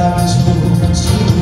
da luz